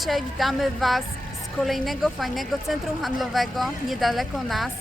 Dzisiaj witamy Was z kolejnego fajnego centrum handlowego niedaleko nas.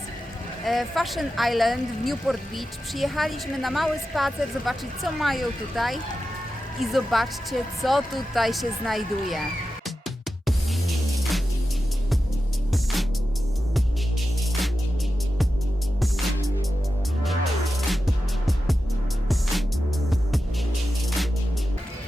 e, Fashion Island w Newport Beach. Przyjechaliśmy na mały spacer, zobaczyć co mają tutaj i zobaczcie co tutaj się znajduje.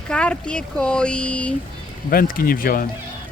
Karpie, koi, Wędki nie wziąłem.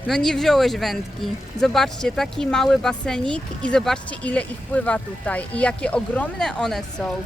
No nie wziąłeś wędki. Zobaczcie, taki mały basenik i zobaczcie ile ich pływa tutaj i jakie ogromne one są.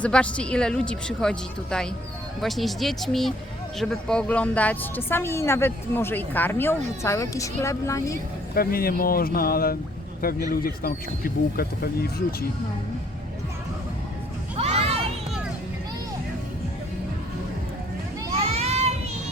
Zobaczcie ile ludzi przychodzi tutaj właśnie z dziećmi, żeby pooglądać. Czasami nawet może i karmią, rzucają jakiś chleb dla nich. Pewnie nie można, ale pewnie ludzie, kto tam jakiś kupi bułkę, to pewnie ich wrzuci.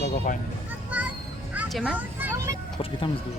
Bardzo fajnie. Idziemy? Poczekaj, tam jest dużo.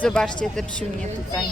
Zobaczcie te psiunie tutaj.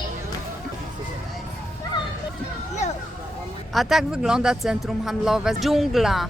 A tak wygląda centrum handlowe. Dżungla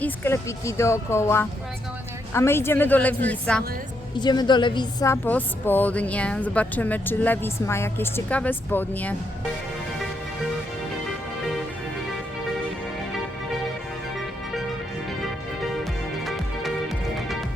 i sklepiki dookoła. A my idziemy do Lewisa. Idziemy do Lewisa po spodnie. Zobaczymy, czy Lewis ma jakieś ciekawe spodnie.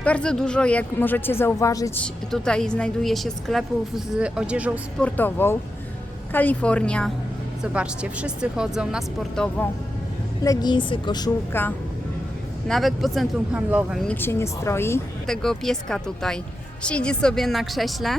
Bardzo dużo, jak możecie zauważyć, tutaj znajduje się sklepów z odzieżą sportową. Kalifornia. Zobaczcie, wszyscy chodzą na sportową. Leginsy, koszulka. Nawet po centrum handlowym nikt się nie stroi. Tego pieska tutaj siedzi sobie na krześle.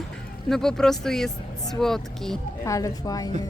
No po prostu jest słodki, ale fajny.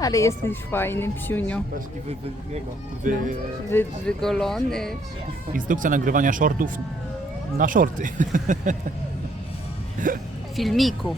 Ale jesteś fajny, psiunio. Taki wy, wy, jego, No, wy, wygolony. Instrukcja nagrywania shortów na shorty. filmików.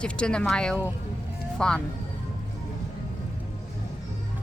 Dziewczyny mają fun.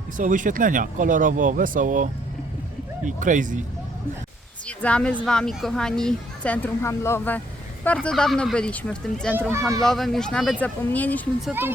I są wyświetlenia. Kolorowo, wesoło i crazy. Zwiedzamy z Wami, kochani, centrum handlowe. Bardzo dawno byliśmy w tym centrum handlowym, już nawet zapomnieliśmy, co tu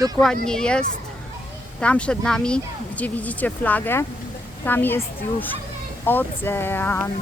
dokładnie jest. Tam przed nami, gdzie widzicie flagę, tam jest już ocean.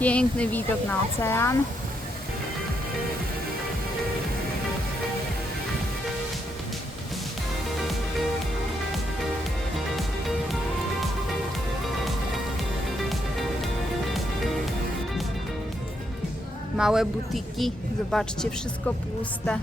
Piękny widok na ocean. Małe butiki, zobaczcie, wszystko puste.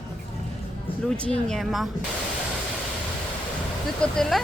Ludzi nie ma. Tylko tyle?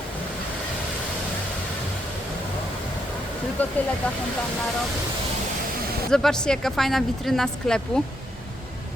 Tylko tyle ta fontanna robi. Zobaczcie, jaka fajna witryna sklepu.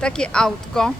Takie autko.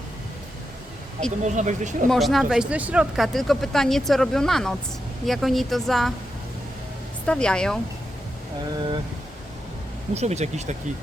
A to można wejść do środka. Można wejść do środka, tylko pytanie, co robią na noc? Jak oni to zastawiają? E, muszą być jakiś taki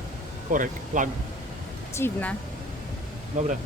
korek, flag. Dziwne. Dobra.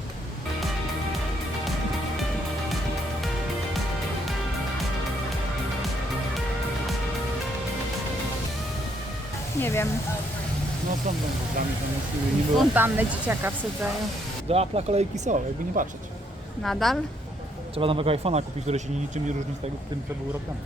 Nie wiem. No są tam dla mnie tam już nie było. Fontannę dzieciaka wsadzają. Do Apla kolejki są, jakby nie patrzeć. Nadal? Trzeba nowego iPhone'a kupić, który się niczym nie różni z tego, tym, co był rok temu.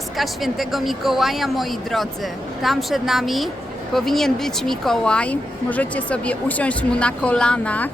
Wioska Świętego Mikołaja, moi drodzy. Tam przed nami powinien być Mikołaj. Możecie sobie usiąść mu na kolanach.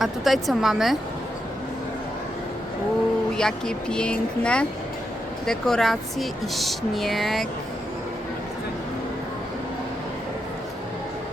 A tutaj co mamy? Uuu, jakie piękne dekoracje i śnieg.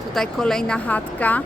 Tutaj kolejna chatka.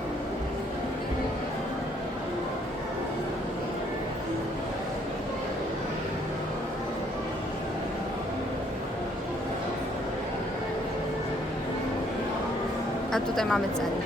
A tutaj mamy ceny.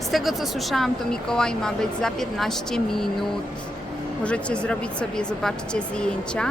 Z tego co słyszałam, to Mikołaj ma być za 15 minut. Możecie zrobić sobie, zobaczcie, zdjęcia.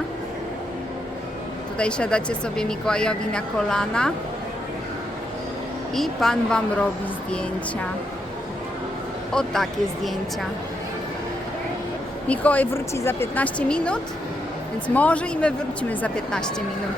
Tutaj siadacie sobie Mikołajowi na kolana i Pan Wam robi zdjęcia. O takie zdjęcia. Mikołaj wróci za 15 minut, więc może i my wrócimy za 15 minut.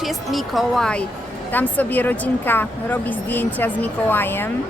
Już jest Mikołaj. Tam sobie rodzinka robi zdjęcia z Mikołajem.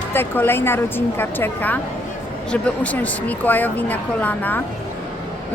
Tutaj kolejna rodzinka czeka, żeby usiąść Mikołajowi na kolana.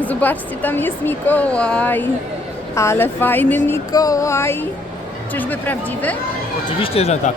Zobaczcie, tam jest Mikołaj. Ale fajny Mikołaj. Czyżby prawdziwy? Oczywiście, że tak.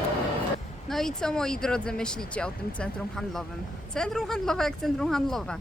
No i co moi drodzy myślicie o tym centrum handlowym? Centrum handlowe jak centrum handlowe.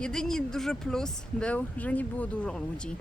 Jedynie duży plus był, że nie było dużo ludzi.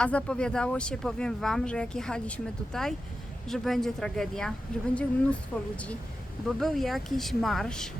A zapowiadało się, powiem Wam, że jak jechaliśmy tutaj, że będzie tragedia, że będzie mnóstwo ludzi, bo był jakiś marsz.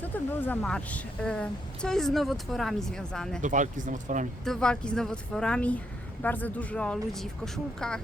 Co to był za marsz? E, Co jest z nowotworami związany? Do walki z nowotworami. do walki z nowotworami. Bardzo dużo ludzi w koszulkach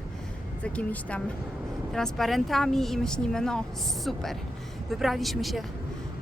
z jakimiś tam transparentami i myślimy, no super. Wybraliśmy się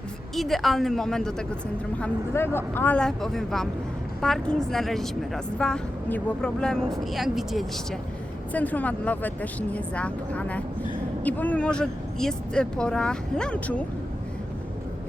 w idealny moment do tego centrum handlowego, ale powiem Wam, parking znaleźliśmy raz, dwa, nie było problemów i jak widzieliście, centrum handlowe też nie zapchane. I pomimo, że jest e, pora lunchu,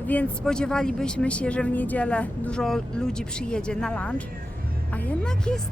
więc spodziewalibyśmy się, że w niedzielę dużo ludzi przyjedzie na lunch, a jednak jest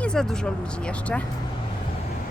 nie za dużo ludzi jeszcze.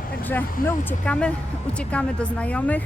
Także my uciekamy, uciekamy do znajomych,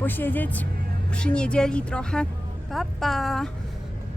posiedzieć przy niedzieli trochę. Pa, pa!